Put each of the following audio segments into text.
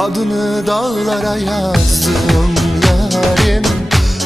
Adını dağlara yazdım yarim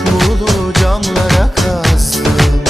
Nurlu camlara kazdım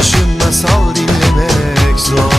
Işınla savrulmak zor.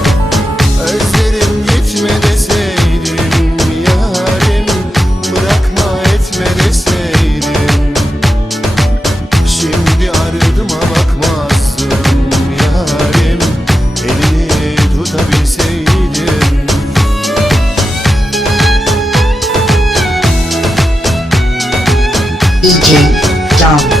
Jump.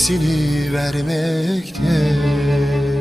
hepsini vermekte.